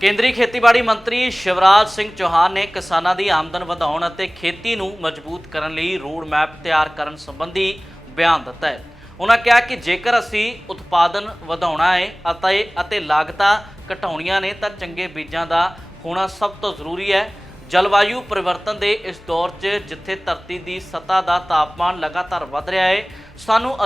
ਕੇਂਦਰੀ ਖੇਤੀਬਾੜੀ ਮੰਤਰੀ ਸ਼ਿਵਰਾਜ ਸਿੰਘ ਚੌਹਾਨ ਨੇ ਕਿਸਾਨਾਂ ਦੀ ਆਮਦਨ ਵਧਾਉਣ ਅਤੇ ਖੇਤੀ ਨੂੰ ਮਜ਼ਬੂਤ ਕਰਨ ਲਈ ਰੋਡ ਮੈਪ ਤਿਆਰ ਕਰਨ ਸੰਬੰਧੀ ਬਿਆਨ ਦਿੱਤਾ ਹੈ। ਉਹਨਾਂ ਕਿਹਾ ਕਿ ਜੇਕਰ ਅਸੀਂ ਉਤਪਾਦਨ ਵਧਾਉਣਾ ਹੈ ਅਤੇ ਅਤੇ ਲਾਗਤਾਂ ਘਟਾਉਣੀਆਂ ਨੇ ਤਾਂ ਚੰਗੇ ਬੀਜਾਂ ਦਾ ਹੋਣਾ ਸਭ ਤੋਂ ਜ਼ਰੂਰੀ ਹੈ। ਜਲਵਾਯੂ ਪਰਿਵਰਤਨ ਦੇ ਇਸ ਦੌਰ 'ਚ ਜਿੱਥੇ ਧਰਤੀ ਦੀ ਸਤਹ ਦਾ ਤਾਪਮਾਨ ਲਗਾਤਾਰ ਵਧ ਰਿਹਾ ਹੈ, ਸਾਨੂੰ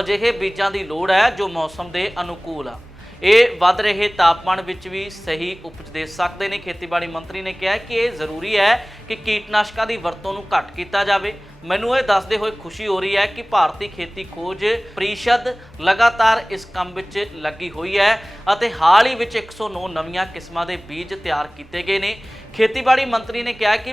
ਅਜਿਹੇ ਬੀਜਾਂ ਦੀ ਲੋੜ ਹੈ ਜੋ ਮੌਸਮ ਦੇ ਅਨੁਕੂਲ ਆ। ਇਹ ਵੱਧ ਰਹੇ ਤਾਪਮਾਨ ਵਿੱਚ ਵੀ ਸਹੀ ਉਪਜ ਦੇ ਸਕਦੇ ਨੇ। ਖੇਤੀਬਾੜੀ ਮੰਤਰੀ ਨੇ ਕਿਹਾ ਕਿ ਇਹ ਜ਼ਰੂਰੀ ਹੈ ਕਿ ਕੀਟਨਾਸ਼ਕਾਂ ਦੀ ਵਰਤੋਂ ਨੂੰ ਘੱਟ ਕੀਤਾ ਜਾਵੇ। ਮੈਨੂੰ ਇਹ ਦੱਸਦੇ ਹੋਏ ਖੁਸ਼ੀ ਹੋ ਰਹੀ ਹੈ ਕਿ ਭਾਰਤੀ ਖੇਤੀ ਖੋਜ ਪ੍ਰੀਸ਼ਦ ਲਗਾਤਾਰ ਇਸ ਕੰਮ ਵਿੱਚ ਲੱਗੀ ਹੋਈ ਹੈ ਅਤੇ ਹਾਲ ਹੀ ਵਿੱਚ 109 ਨਵੀਆਂ ਕਿਸਮਾਂ ਦੇ ਬੀਜ ਤਿਆਰ ਕੀਤੇ ਗਏ ਨੇ। ਖੇਤੀਬਾੜੀ ਮੰਤਰੀ ਨੇ ਕਿਹਾ ਕਿ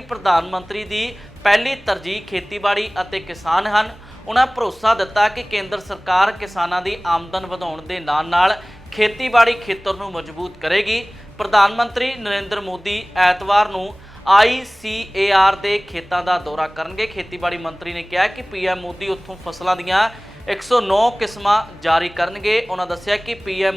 ਪ੍ਰਧਾਨ ਮੰਤਰੀ ਦੀ ਪਹਿਲੀ ਤਰਜੀਹ ਖੇਤੀਬਾੜੀ ਅਤੇ ਕਿਸਾਨ ਹਨ। ਉਹਨਾਂ ਭਰੋਸਾ ਦਿੱਤਾ ਕਿ ਕੇਂਦਰ ਸਰਕਾਰ ਕਿਸਾਨਾਂ ਦੀ ਆਮਦਨ ਵਧਾਉਣ ਦੇ ਨਾਲ-ਨਾਲ ਖੇਤੀਬਾੜੀ ਖੇਤਰ ਨੂੰ ਮਜ਼ਬੂਤ ਕਰੇਗੀ। ਪ੍ਰਧਾਨ ਮੰਤਰੀ ਨਰਿੰਦਰ ਮੋਦੀ ਐਤਵਾਰ ਨੂੰ ICAR ਦੇ ਖੇਤਾਂ ਦਾ ਦੌਰਾ ਕਰਨਗੇ। ਖੇਤੀਬਾੜੀ ਮੰਤਰੀ ਨੇ ਕਿਹਾ ਕਿ ਪੀਐਮ ਮੋਦੀ ਉੱਥੋਂ ਫਸਲਾਂ ਦੀਆਂ 109 ਕਿਸਮਾਂ ਜਾਰੀ ਕਰਨਗੇ। ਉਹਨਾਂ ਦੱਸਿਆ ਕਿ ਪੀਐਮ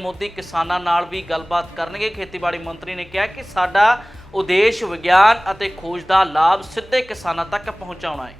ਮੋਦੀ ਕਿਸਾਨਾਂ ਨਾਲ ਵੀ ਗੱਲਬਾਤ ਕਰਨਗੇ। ਖੇਤੀਬਾੜੀ ਮੰਤਰੀ ਨੇ ਕਿਹਾ ਕਿ ਸਾਡਾ ਉਦੇਸ਼ ਵਿਗਿਆਨ ਅਤੇ ਖੋਜ ਦਾ ਲਾਭ ਸਿੱਧੇ ਕਿਸਾਨਾਂ ਤੱਕ ਪਹੁੰਚਾਉਣਾ ਹੈ।